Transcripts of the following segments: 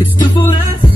could still fall as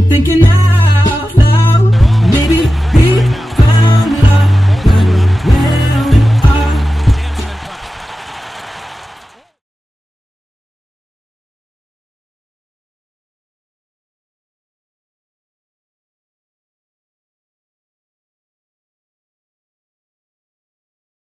thinking now